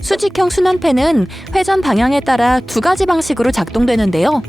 수직형 순환팬은 회전 방향에 따라 두 가지 방식으로 작동되는데요.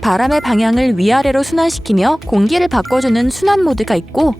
바람의 방향을 위아래로 순환시키며 공기를 바꿔주는 순환 모드가 있고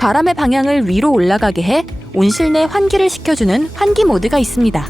바람의 방향을 위로 올라가게 해 온실 내 환기를 시켜주는 환기 모드가 있습니다.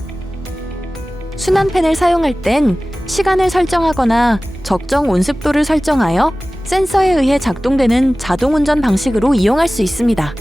순환팬을 사용할 땐 시간을 설정하거나 적정 온습도를 설정하여 센서에 의해 작동되는 자동 운전 방식으로 이용할 수 있습니다.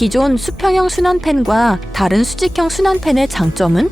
기존 수평형 순환팬과 다른 수직형 순환팬의 장점은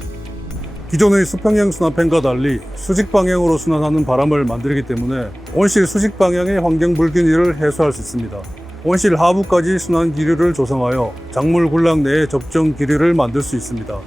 기존의 수평형 순환팬과 달리 수직 방향으로 순환하는 바람을 만들기 때문에 온실 수직 방향의 환경 불균형을 해소할 수 있습니다. 온실 하부까지 순환 기류를 조성하여 작물 군락 내에 적정 기류를 만들 수 있습니다.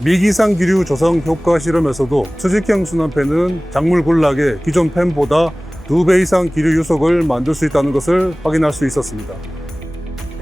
미기상 기류 조성 효과 실험에서도 수직형 순환팬은 작물 군락에 기존 팬보다 두 배 이상 기류 유속을 만들 수 있다는 것을 확인할 수 있었습니다.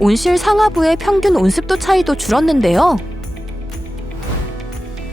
온실 상하부의 평균 온습도 차이도 줄었는데요.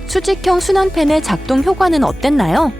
수직형 순환팬의 작동 효과는 어땠나요?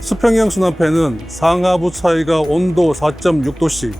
수평형 순환팬은 상하부 차이가 온도 4.6도씨,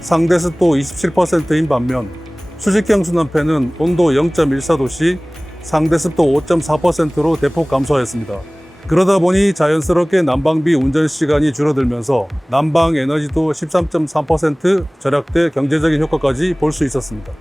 상대 습도 27%인 반면 수직형 순환팬은 온도 0.14도씨, 상대 습도 5.4%로 대폭 감소하였습니다. 그러다 보니 자연스럽게 난방비 운전 시간이 줄어들면서 난방 에너지도 13.3% 절약돼 경제적인 효과까지 볼 수 있었습니다.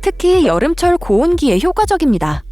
특히 여름철 고온기에 효과적입니다.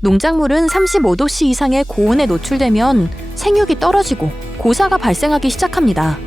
농작물은 35도씨 이상의 고온에 노출되면 생육이 떨어지고 고사가 발생하기 시작합니다.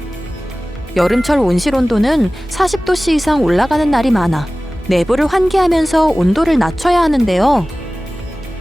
여름철 온실 온도는 40도씨 이상 올라가는 날이 많아 내부를 환기하면서 온도를 낮춰야 하는데요.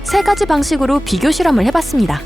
세 가지 방식으로 비교 실험을 해봤습니다.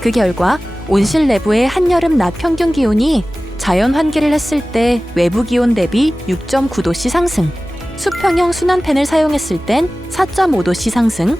그 결과 온실 내부의 한여름 낮 평균 기온이 자연 환기를 했을 때 외부 기온 대비 6.9도씨 상승, 수평형 순환팬을 사용했을 땐 4.5도씨 상승,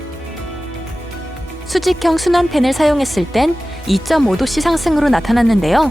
수직형 순환팬을 사용했을 땐 2.5도씨 상승으로 나타났는데요.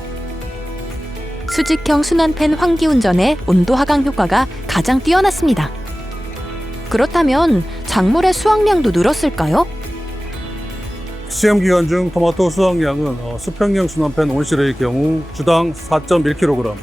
수직형 순환팬 환기 운전의 온도 하강 효과가 가장 뛰어났습니다. 그렇다면 작물의 수확량도 늘었을까요? 시험 기간 중 토마토 수확량은 어, 수평형 순환팬 온실의 경우 주당 4.1kg,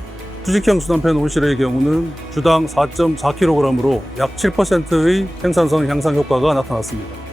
수직형 순환팬 온실의 경우는 주당 4.4kg으로 약 7%의 생산성 향상 효과가 나타났습니다.